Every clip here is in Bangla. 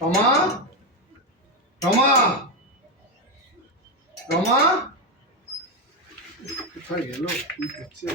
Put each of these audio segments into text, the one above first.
রমা? রমা? রমা? কোথায় গেল? কি করছে?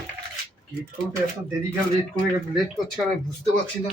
গেট খুলতে এত দেরি কেন? লেট করে লেট করছে আমি বুঝতে পারছি না।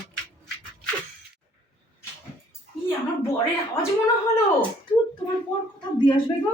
আমার বরের আওয়াজ মনে হলো? তুই তোমার বর কোথাও দিয়ে আসবে গো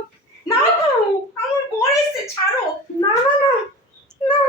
আমার বর এসছে ছাড়ো না না না না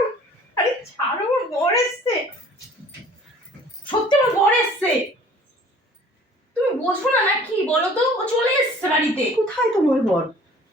আরে ছাড়ো আমার বর এসছে সত্যি আমার বর এসছে তুমি বোঝো না নাকি বলো তো ও চলে এসছে বাড়িতে কোথায় তোমার বর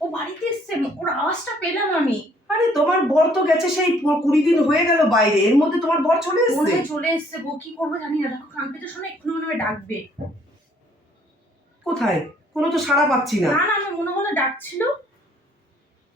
ও বাড়িতে এসছে ওর আওয়াজটা পেলাম আমি আরে তোমার বর তো গেছে সেই কুড়ি দিন হয়ে গেল বাইরে এর মধ্যে তোমার বর চলে মনে এসেছে চলে এসছে গো কি করব জানি না দেখো কান পেতে শোনো এক্ষুনি মনে হয় ডাকবে। কোথায়? কোনো তো সাড়া পাচ্ছি না। না না আমি মনে হলো ডাকছিল।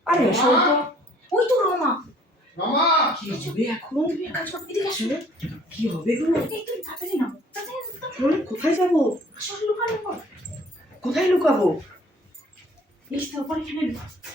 আরে শোন তো। ওই তো রমা। রমা! কি হবে এখন? তুমি কাজ করো এদিকে আসো। কি হবে গো তুমি তাড়াতাড়ি নাও কোথায় যাব? কোথায় লুকাবো? উপরে এখানে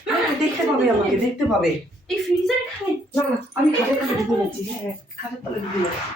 আরে, দেখতে পাবে আমাকে দেখতে পাবে। এই ফ্রিজের এখানে না না আমি খাটের তলে ঢুকে যাচ্ছি হ্যাঁ হ্যাঁ, খাটের তলে ঢুকে যাচ্ছি।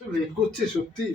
লেট করছে সত্যি।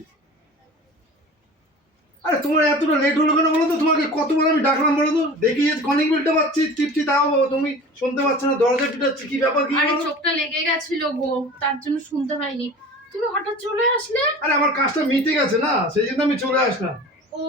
আরে তোমার এতটা লেট হলো কেন বলো তো তোমাকে কতবার আমি ডাকলাম বলো তো দেখি যে কনিক বেলটা পাচ্ছি টিপটি তাও তুমি শুনতে পাচ্ছ না দরজা পিটাচ্ছি কি ব্যাপার কি আরে চোখটা লেগে গেছিল গো তার জন্য শুনতে পাইনি। তুমি হঠাৎ চলে আসলে? আরে আমার কাজটা মিটে গেছে না সেই জন্য আমি চলে আসলাম। ও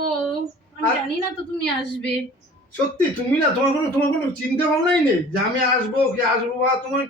আমি জানি না তো তুমি আসবে। সত্যি তুমি না তোমার কোনো তোমার কোনো চিন্তা ভাবনাই নেই যে আমি আসব কি আসব বা তোমার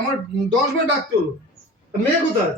আমার দশ বার ডাকতে হলো। মেয়ে কোথায়?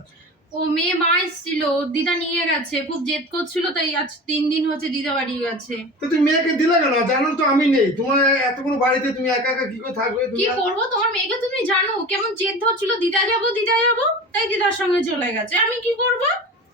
ও মেয়ে মা এসেছিল দিদা নিয়ে গেছে খুব জেদ করছিল তাই আজ তিন দিন হচ্ছে দিদা বাড়ি গেছে। তো তুমি মেয়েকে দিলে কেন? জানো তো আমি নেই। তোমার এত কোনো বাড়িতে তুমি একা একা কি করে থাকবে? তুমি কি করব? তোমার মেয়েকে তুমি জানো কেমন জেদ ধরছিল দিদা যাব দিদা যাব তাই দিদার সঙ্গে চলে গেছে। আমি কি করব?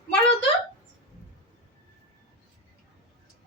বলো তো।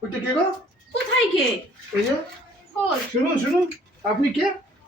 ওইটা কে গো? কোথায় কে? এই যে। শুনুন শুনুন। আপনি কে?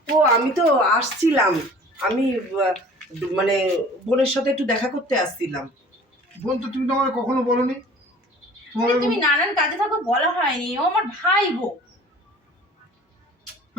ও আমি তো আসছিলাম। আমি মানে বোনের সাথে একটু দেখা করতে আসছিলাম। বোন তো তুমি তো আমাকে কখনো বলনি? আরে তুমি নানান কাজে থাকো বলা হয়নি। ও আমার ভাই গো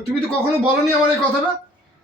তুমি তো কখনো বলনি আমার এই কথাটা?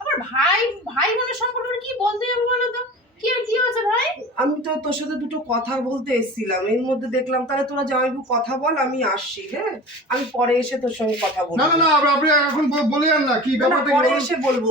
আমার ভাই ভাই বোনের সম্পর্কে কি বলতে যাব বলো তো? কি আর কি হয়েছে ভাই? আমি তো তোর সাথে দুটো কথা বলতে এসেছিলাম। এর মধ্যে দেখলাম তাহলে তোরা জামাইবু কথা বল আমি আসছি হ্যাঁ? আমি পরে এসে তোর সঙ্গে কথা বলব। না না না আপনি- এখন ব- বলে যান না কি ব্যাপারটা পরে এসে বলব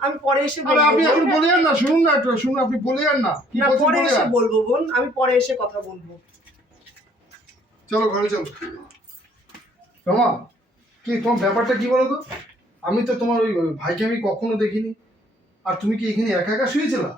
আমি পরে এসে আরে আপনি এখন বলে যান না শুনুন না একটু শুনুন আপনি বলে যান না। কি না পরে এসে বলব বোন আমি পরে এসে কথা বলব। চলো ঘরে চলো। রমা কি তোমার ব্যাপারটা কি বলো তো? আমি তো তোমার ওই ভাইকে আমি কখনো দেখিনি। আর তুমি কি এখানে একা একা শুয়েছিলা?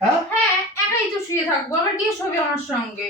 হ্যাঁ? হ্যাঁ একাই তো শুয়ে থাকব। আমার কি ছবি আমার সঙ্গে?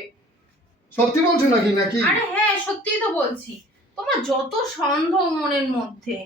সত্যি বলছো নাকি নাকি? আরে হ্যাঁ সত্যিই তো বলছি। তোমার যত সন্দেহ মনের মধ্যে।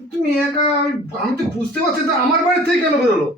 তুমি একা আমি- তো বুঝতে পারছি না আমার বাড়ি থেকে কেন বেরোলো?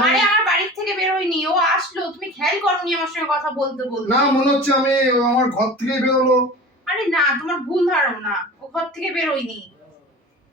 আরে আমার বাড়ির থেকে বেরোয়নি ও আসলো তুমি খেয়াল করনি আমার সঙ্গে কথা বলতে বলতে। না মনে হচ্ছে আমি আমার ঘর থেকেই বেরোলো। আরে না তোমার ভুল ধারণা ও ঘর থেকে বেরোয়নি।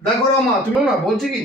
দেখো রমা তুমি না বলছি কি?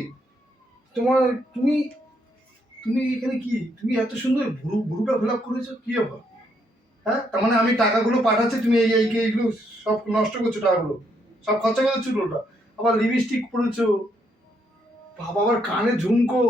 তোমার তুমি তুমি এখানে কি? তুমি এত সুন্দর ভুরু ভুরুটা ফিল আপ করেছ কি ব্যাপার? হ্যাঁ তার মানে আমি টাকাগুলো পাঠাচ্ছি তুমি এই এই এইগুলো সব নষ্ট করছ টাকাগুলো। সব খরচা করেছ ওটা আবার লিপস্টিক পরেছো। বাবা আবার কানে ঝুমকো।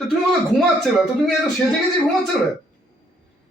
তো তুমি ওকে ঘুমাচ্ছে না তো তুমি এত সেজে গেছি ঘুমাচ্ছে না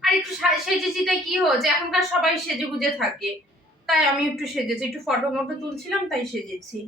আর একটু সা- সেজেছি তাই কি হয়েছে? এখনকার সবাই সেজে গুজে থাকে। তাই আমি একটু সেজেছি। একটু ফটো মটো তুলছিলাম তাই সেজেছি।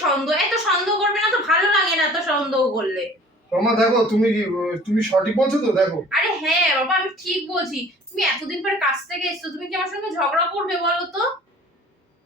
সন্দেহ। এত সন্দেহ করবে না তো ভালো লাগে না এত সন্দেহ করলে। রমা দেখো তুমি কি তুমি সঠিক বলছো তো? দেখো। আরে হ্যাঁ বাবা আমি ঠিক বলছি। তুমি এতদিন পরে কাছ থেকে এসছো তুমি কি আমার সঙ্গে ঝগড়া করবে বলো তো?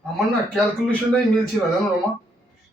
আমার না ক্যালকুলেশনটাই মিলছিল না জানো রমা?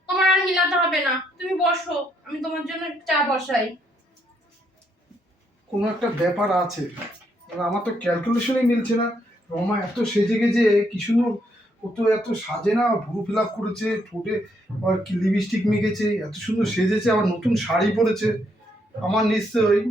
তোমার আর মিলাতে হবে না তুমি বসো আমি তোমার জন্য চা বসাই। কোনো একটা ব্যাপার আছে মানে আমার তো ক্যালকুলেশনই মিলছে না। রমা এত সেজে গেছে কি সুন্দর ও তো এত সাজে না ভুরু ফিল করেছে ঠোঁটে আবার কি লিপস্টিক মেখেছে এত সুন্দর সেজেছে আবার নতুন শাড়ি পরেছে। আমার নিশ্চয়ই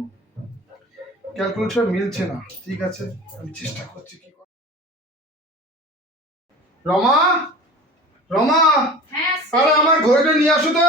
ক্যালকুলেশন মিলছে না ঠিক আছে? আমি চেষ্টা করছি কি। রমা? রমা? হ্যাঁ আরে আমার ঘড়িটা নিয়ে আসো তো।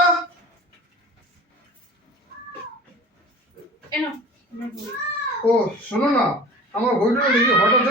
ও শোনো না আমার ঘড়িটা দেখি হঠাৎ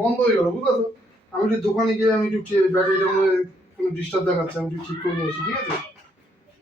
বন্ধ হয়ে গেল বুঝলো তো আমি একটু দোকানে গিয়ে আমি একটু ব্যাটারিটা হয় কোনো ডিস্টার্ব দেখাচ্ছে আমি একটু ঠিক করে নিয়ে আসি ঠিক আছে?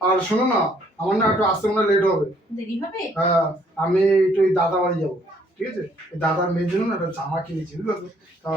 আর শোনো না আমার না একটু আসতে মনে লেট হবে। দেরি হবে? হ্যাঁ আমি একটু দাদা বাড়ি যাব। ঠিক আছে? দাদার মেয়ের জন্য একটা জামা কিনেছি বুঝলো তো? তা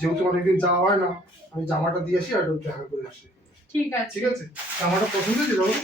যেহেতু অনেকদিন যাওয়া হয় না আমি জামাটা দিয়ে আসি আর দেখা করে আসি। ঠিক আছে। ঠিক আছে? জামাটা পছন্দ হয়েছে দাদা?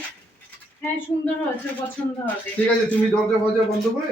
হ্যাঁ সুন্দর হয়েছে পছন্দ হবে। ঠিক আছে তুমি দরজা ফরজা বন্ধ করে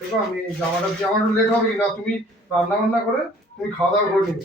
দেখো আমি জামাটা জামাটা লেট হবে না তুমি রান্না বান্না করে তুমি খাওয়া দাওয়া করে নিবে।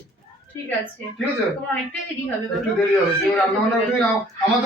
ঠিক আছে। ঠিক আছে? তোমার অনেকটাই দেরি হবে একটু দেরি হবে তুমি রান্না বান্না তুমি আ- আমার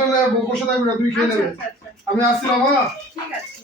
বসে থাকবে না তুমি খেয়ে আচ্ছা নেবে। আচ্ছা আচ্ছা। আমি আসছি বাবা। ঠিক আছে।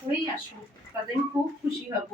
তুমি আসো। তাতে আমি খুব খুশি হব।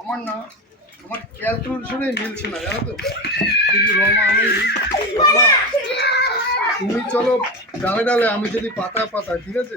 আমার না, আমার ক্যালকুলেশনে মিলছে না, জানো তো? কিন্তু রমা, আমি, রমা, তুমি চলো ডালে ডালে, আমি যদি পাতা পাতা, ঠিক আছে?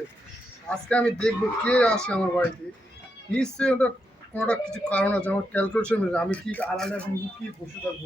আজকে আমি দেখব কে আসে আমার বাড়িতে। নিশ্চয়ই ওটা কোনোটা কিছু কারণ আছে, আমার ক্যালকুলেশন মিলছে আমি ঠিক আলাদা এখন লুকিয়ে বসে থাকব।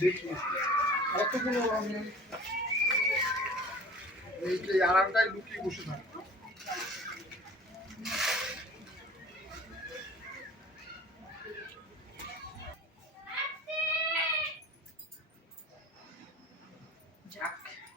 দেখি। কোনো আমি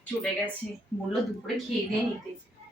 চলে গেছে। বলল দুপুরে খেয়ে দিয়ে নিতে।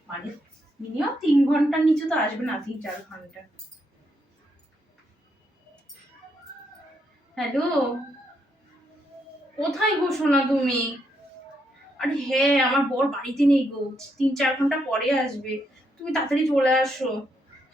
মানে মিনিমাম তিন ঘণ্টার নিচে তো আসবে না, তিন চার ঘণ্টা। হ্যালো কোথায় গো তুমি? আরে হ্যাঁ আমার বর বাড়িতে নেই গো। তিন চার ঘণ্টা পরে আসবে। তুমি তাড়াতাড়ি চলে আসো।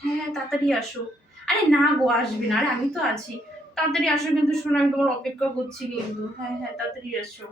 হ্যাঁ তাড়াতাড়ি আসো। আরে না গো, আসবে না। আরে আমি তো আছি। তাড়াতাড়ি আসো কিন্তু, শোনো, আমি তোমার অপেক্ষা করছি কিন্তু। হ্যাঁ হ্যাঁ তাড়াতাড়ি আসো।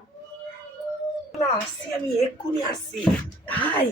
না আসছি আমি এক্ষুনি আসি। তাই?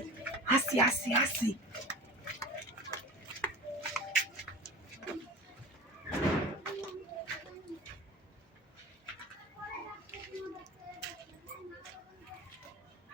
আসি আসি আসছি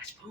আসব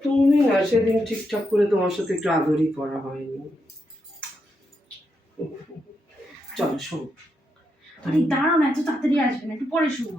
তুমি না সেদিন ঠিকঠাক করে তোমার সাথে একটু আদরই করা হয়নি। চলো শোনো। আরে দাঁড়াও না এত তাড়াতাড়ি আসবে না একটু পরে শুনব।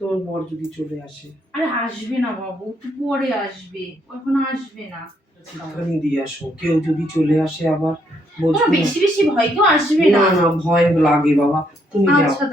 তোমার বর যদি চলে আসে। আরে আসবে না বাবু একটু পরে আসবে এখন আসবে না। চিৎকানি দিয়ে আসো কেউ যদি চলে আসে আবার বলছো বেশি বেশি ভয় কেউ আসবে না। না না ভয় লাগে বাবা তুমি যাও। আচ্ছা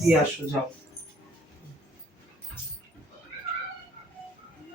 দিয়ে আসো যাও।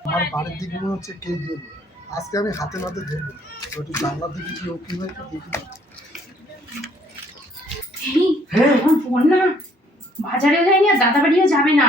আমার বাড়ির দিকে মনে হচ্ছে কে গেল আজকে আমি হাতে নাতে ধরবো। তো একটু জানলার দিকে কি ও কি হয় একটু দেখি। হ্যাঁ। বাজারে যায়নি আর দাদা বাড়িও যাবে না।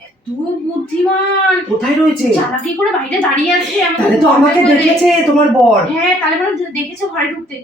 এত বুদ্ধিমান। কোথায় রয়েছে? চালাকি করে বাইরে দাঁড়িয়ে আছে তাহলে তো আমাকে দেখেছে তোমার বর। হ্যাঁ তাহলে মানে দেখেছে ঘরে ঢুকতে।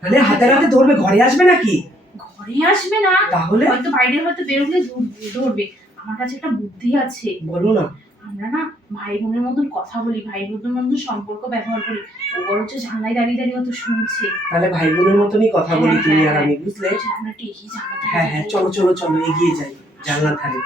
তাহলে হাতে হাতে ধরবে ঘরে আসবে নাকি? ঘরে আসবে না। তাহলে? হয়তো বাইরে হয়তো বেরোলে ধর- ধরবে আমার কাছে একটা বুদ্ধি আছে। বলো না। আমরা না ভাই বোনের মতন কথা বলি ভাই বোনের মতন সম্পর্ক ব্যবহার করি। ও বড় হচ্ছে জানলায় দাঁড়িয়ে দাঁড়িয়ে হয়তো শুনছে। তাহলে ভাই বোনের মতনই কথা বলি হ্যাঁ, তুমি হ্যাঁ, আর আমি বুঝলে? আমরা একটু এগিয়ে হ্যাঁ হ্যাঁ চলো চলো চলো এগিয়ে যাই জানলার ধারে।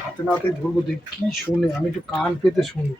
হাতে নাতে ধরবো দেখ কি শোনে আমি একটু কান পেতে শুনি।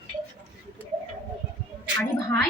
আরে ভাই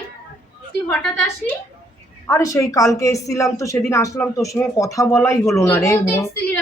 তুই হঠাৎ আসলি? আরে সেই কালকে এসেছিলাম তো সেদিন আসলাম তোর সঙ্গে কথা বলাই হলো না রে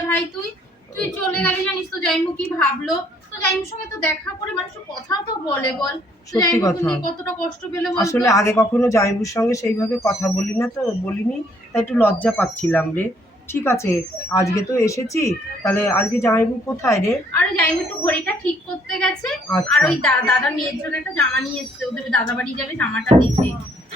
ভাই তুই? তুই চলে গেলি জানিস তো জাইমু কি ভাবলো। তো সঙ্গে তো দেখা করে মানুষ কথাও তো বলে বল। সত্যি কথা। কতটা কষ্ট পেলে আসলে আগে কখনো জামাইবুর সঙ্গে সেইভাবে কথা বলি না তো বলিনি। তাই একটু লজ্জা পাচ্ছিলাম রে। ঠিক আছে আজকে তো এসেছি। তাহলে আজকে জামাইবু কোথায় রে? আরে জাইমু একটু ঘড়িটা ঠিক করতে গেছে। আর আচ্ছা ওই দা- দাদার মেয়ের জন্য একটা জামা নিয়ে এসছে। ওদের দাদা বাড়ি যাবে জামাটা দেখে।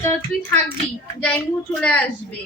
তো তুই থাকবি জাইমু চলে আসবে।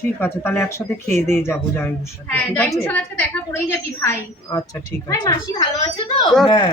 ঠিক আছে তাহলে একসাথে খেয়ে দিয়ে যাব জামাইবুর সাথে হ্যাঁ ঠিক জাইমুর আছে আজকে দেখা করেই যাবি ভাই। আচ্ছা ঠিক ভাই আছে। মাসি ভালো আছে তো? হ্যাঁ।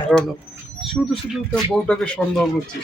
শুধু শুধু তোর বউটাকে সন্দেহ করছি।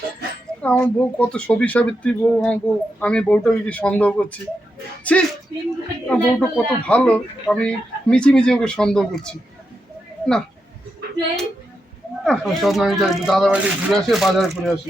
আমার বউ কত সবি সাবিত্রী বউ আমার বউ আমি বউটাকে কি সন্দেহ করছি? ছি! আমার বউটা কত ভালো আমি মিছি মিছি ওকে সন্দেহ করছি। না। সব আমি যাই দাদা বাড়ি ঘুরে আসে বাজার করে আসি।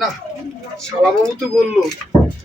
না শালাবাবু তো বলল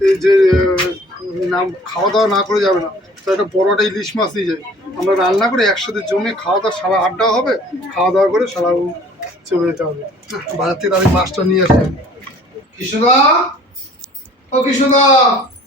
এই যে নাম খাওয়া দাওয়া না করে যাবে না। তো একটা বড়টা ইলিশ মাছ নিয়ে যায় আমরা রান্না করে একসাথে জমে খাওয়া দাওয়া সারা আড্ডা হবে খাওয়া দাওয়া করে শালাবাবু চলে যেতে হবে। বাজার থেকে তাদের মাছটা নিয়ে আসে কৃষ্ণদা? ও কৃষ্ণদা!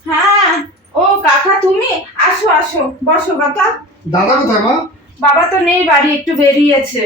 হ্যাঁ ও কাকা তুমি? আসো আসো বসো কাকা। দাদা কোথায় মা? বাবা তো নেই বাড়ি একটু বেরিয়েছে।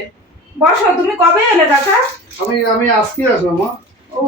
বসো তুমি কবে এলে কাকা? আমি আমি আজকে আসলাম মা। ও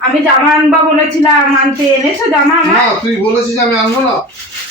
আমি জামা আনবা বলেছিলাম আনতে এনেছো জামা আমার না তুই বলেছিস আমি আনব না।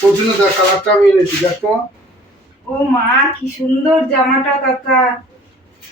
ওর জন্য দেখ কালারটা আমি এনেছি দেখ তো ও মা কি সুন্দর জামাটা কাকা।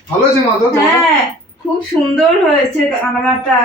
ভালো আছে মা তো হ্যাঁ খুব সুন্দর হয়েছে জামাটা।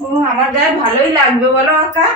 ও আমার গায়ে ভালোই লাগবে বলো কাকা।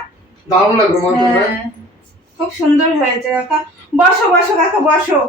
দারুণ লাগবে মা তোর হ্যাঁ, খুব সুন্দর হয়েছে কাকা। বসো বসো কাকা বসো।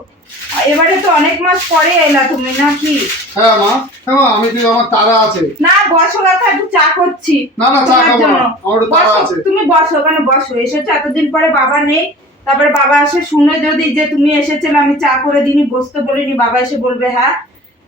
এবারে তো অনেক মাস পরে এলা তুমি নাকি? হ্যাঁ মা হ্যাঁ মা আমি তুই আমার তারা আছে। না বসো কাকা একটু চা করছি। না না চা খাব না আমার তারা আছে। তুমি বসো ওখানে বসো। এসেছ এতদিন পরে বাবা নেই। তারপরে বাবা এসে শুনে যদি যে তুমি এসেছিলে আমি চা করে দিনি বসতে বলিনি বাবা এসে বলবে হ্যাঁ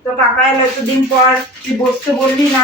তো কাকা এলো এতদিন পর তুই বসতে বললি না।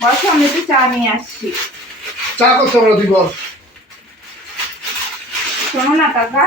বসো আমি একটু চা নিয়ে আসছি। চা করতে পারো তুই বল শোনো না কাকা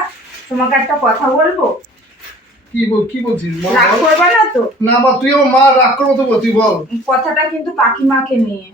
তোমাকে একটা কথা বলব? কি বল কি বলছিস? মা রাগ। করবে না তো? না বা তুই আমার মা রাগ করব তো তুই বল। কথাটা কিন্তু কাকিমাকে নিয়ে।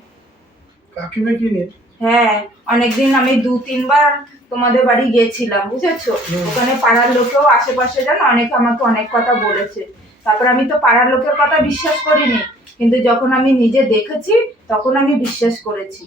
কাকিমা কি নিয়ে? হ্যাঁ অনেকদিন আমি দু তিনবার তোমাদের বাড়ি গেছিলাম বুঝেছ? ওখানে পাড়ার লোকেও আশেপাশে জানো? অনেকে আমাকে অনেক কথা বলেছে। তারপর আমি তো পাড়ার লোকের কথা বিশ্বাস করিনি কিন্তু যখন আমি নিজে দেখেছি তখন আমি বিশ্বাস করেছি।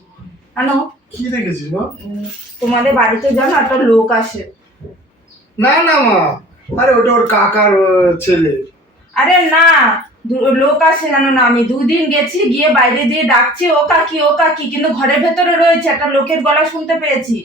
জানো কি দেখেছিস মা তোমাদের বাড়িতে জানো একটা লোক আসে। না না মা। আরে ওটা ওর কাকার ছেলে। আরে না লোক আসে জানো না আমি দুদিন গেছি গিয়ে বাইরে দিয়ে ডাকছি ও কাকি ও কাকি কিন্তু ঘরের ভেতরে রয়েছে একটা লোকের গলা শুনতে পেয়েছি।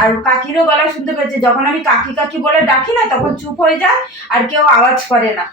আর কাকিরও গলা শুনতে পেয়েছি যখন আমি কাকি কাকি বলে ডাকি না তখন চুপ হয়ে যায় আর কেউ আওয়াজ করে না।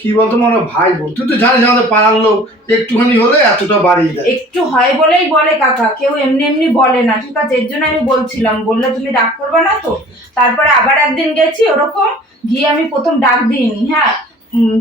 কি বলতো মনে ভাই বোন তুই তো জানিস আমাদের পাড়ার লোক, একটুখানি হলে এতটা বাড়িয়ে দেয়। একটু হয় বলেই বলে কাকা, কেউ এমনি এমনি বলে না, ঠিক আছে, এর জন্য আমি বলছিলাম, বললে তুমি ডাক করবে না তো? তারপরে আবার একদিন গেছি ওরকম, গিয়ে আমি প্রথম ডাক দিইনি হ্যাঁ?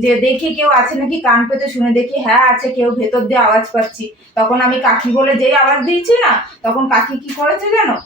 যে দেখি কেউ আছে নাকি, কান পেতে শুনে দেখি হ্যাঁ আছে, কেউ ভেতর দিয়ে আওয়াজ পাচ্ছি। তখন আমি কাকি বলে যেই আওয়াজ দিয়েছি না, তখন কাকি কি করেছে জানো?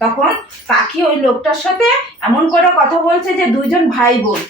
তখন কাকি ওই লোকটার সাথে এমন করে কথা বলছে যে দুইজন ভাই বোন।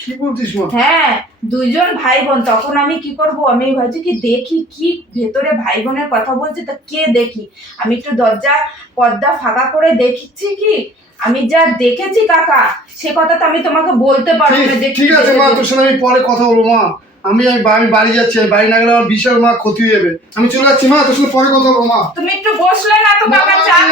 কি বলছিস মা? হ্যাঁ দুইজন ভাই বোন তখন আমি কি করব? আমি ভাবছি কি দেখি কি ভেতরে ভাই বোনের কথা বলছে তা কে দেখি? আমি একটু দরজা পর্দা ফাঁকা করে দেখছি কি? আমি যা দেখেছি কাকা সে কথা তো আমি তোমাকে বলতে পারব না যে ঠিক- ঠিক আছে মা তোর সাথে আমি পরে কথা বলব মা। আমি আমি আমি বাড়ি যাচ্ছি আমি বাড়ি না গেলে আমার বিশাল মা ক্ষতি হয়ে যাবে। আমি চলে যাচ্ছি মা তোর সাথে পরে কথা বলব মা। তুমি একটু বসলে না তো কাকা চা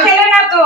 খেলে না তো।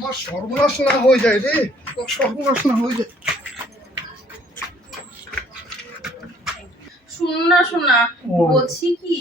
আমার সর্বনাশ না হয়ে যায় রে। সর্বনাশ না হয়ে যায়। শুন না শোনা বলছি কি?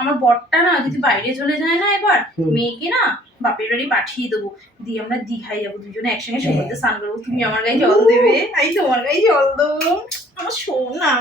আমার বরটা না যদি বাইরে চলে যায় না এবার মেয়েকে না বাপের বাড়ি পাঠিয়ে দেবো। দিয়ে আমরা দীঘায় যাব দুজনে একসঙ্গে সমুদ্রে স্নান করব। তুমি আমার গায়ে জল দেবে। আমি তোমার গায়ে জল দেবো। আমার সোনা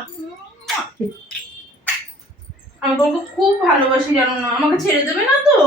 আমি তোমাকে খুব ভালোবাসি জানো না? আমাকে ছেড়ে দেবে না তো?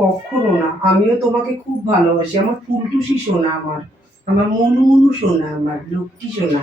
কখনো না। আমিও তোমাকে খুব ভালোবাসি। আমার ফুলটুসি সোনা আমার। আমার মনু মনু সোনা আমার লক্ষ্মী সোনা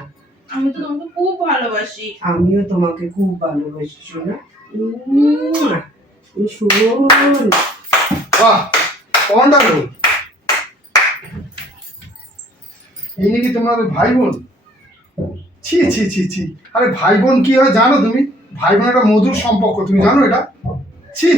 আমি তো তোমাকে খুব ভালোবাসি। আমিও তোমাকে খুব ভালোবাসি সোনা শোন। বাহ গো এই নাকি তোমার ভাই বোন ছি ছি ছি ছি। আরে ভাই বোন কি হয় জানো তুমি? ভাই বোন একটা মধুর সম্পর্ক তুমি জানো এটা? ছি।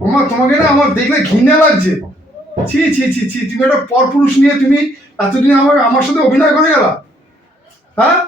তোমার তোমাকে না আমার দেখলে ঘৃণা লাগছে। ছি ছি ছি ছি তুমি একটা পরপুরুষ নিয়ে তুমি এতদিন আমার আমার সাথে অভিনয় করে গেলা। হ্যাঁ?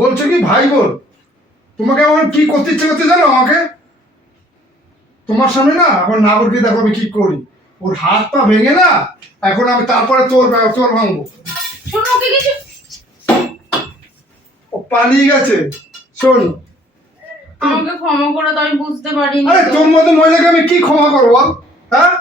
বলছো কি ভাই বল? তোমাকে আমার কি করতে ইচ্ছে করতে জানো আমাকে? তোমার সামনে না এখন নাগরকে দেখো আমি কি করি। ওর হাত পা ভেঙে না এখন আমি তারপরে তোর তোর ভাঙবো। শোনো ও পালিয়ে গেছে। শোন আমাকে ক্ষমা করে তো আমি বুঝতে পারিনি আরে তোর মতো মহিলাকে আমি কি ক্ষমা করব? হ্যাঁ?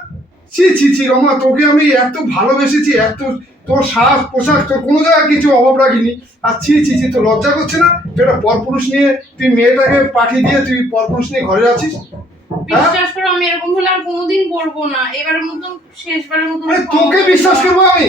ছি ছি ছি রমা তোকে আমি এত ভালোবেসেছি এত তোর শ্বাস পোশাক তোর কোনো জায়গায় কিছু অভাব রাখিনি। আর ছি ছি ছি তোর লজ্জা করছে না? তুই একটা পরপুরুষ নিয়ে তুই মেয়েটাকে পাঠিয়ে দিয়ে তুই পরপুরুষ নিয়ে ঘরে আছিস হ্যাঁ? বিশ্বাস করো আমি এরকম হলে আর কোনোদিন করব না। এবারের মতন শেষবারের মতন তোকে বিশ্বাস দাও। করব আমি?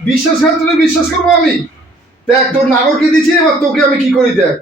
বিশ্বাস তোকে বিশ্বাস করব আমি? দেখ তোর নাগরকে দিচ্ছি এবার তোকে আমি কি করি দেখ?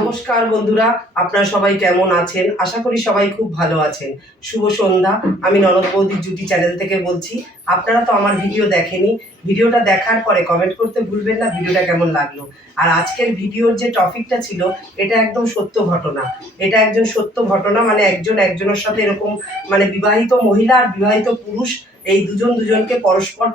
নমস্কার বন্ধুরা, আপনারা সবাই কেমন আছেন? আশা করি সবাই খুব ভালো আছেন। শুভ সন্ধ্যা। আমি ননদ বৌদি জুটি চ্যানেল থেকে বলছি, আপনারা তো আমার ভিডিও দেখেনি। ভিডিওটা দেখার পরে কমেন্ট করতে ভুলবেন না, ভিডিওটা কেমন লাগল। আর আজকের ভিডিওর যে টপিকটা ছিল, এটা একদম সত্য ঘটনা। এটা একজন সত্য ঘটনা মানে একজন একজনের সাথে এরকম মানে বিবাহিত মহিলা আর বিবাহিত পুরুষ, এই দুজন দুজনকে পরস্পর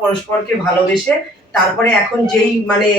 পরস্পরকে ভালোবেসে, তারপরে এখন যেই মানে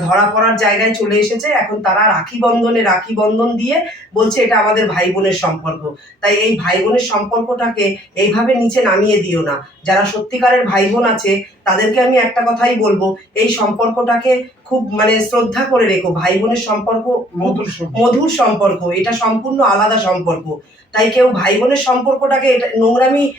ধরা পড়ার জায়গায় চলে এসেছে। এখন তারা রাখি বন্ধনে রাখি বন্ধন দিয়ে বলছে এটা আমাদের ভাই বোনের সম্পর্ক। তাই এই ভাই বোনের সম্পর্কটাকে এইভাবে নিচে নামিয়ে দিও না। যারা সত্যিকারের ভাই বোন আছে তাদেরকে আমি একটা কথাই বলব এই সম্পর্কটাকে খুব মানে শ্রদ্ধা করে রেখো। ভাই বোনের সম্পর্ক মধুর মধুর সম্পর্ক এটা সম্পূর্ণ আলাদা সম্পর্ক। তাই কেউ ভাই বোনের সম্পর্কটাকে এটা নোংরামি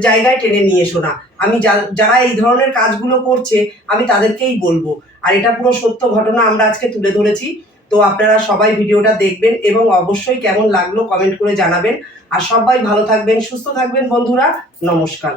জায়গায় টেনে নিয়ে এসো না। আমি যা- যারা এই ধরনের কাজগুলো করছে আমি তাদেরকেই বলব। আর এটা পুরো সত্য ঘটনা আমরা আজকে তুলে ধরেছি। তো আপনারা সবাই ভিডিওটা দেখবেন এবং অবশ্যই কেমন লাগল কমেন্ট করে জানাবেন। আর সবাই ভালো থাকবেন, সুস্থ থাকবেন বন্ধুরা। নমস্কার।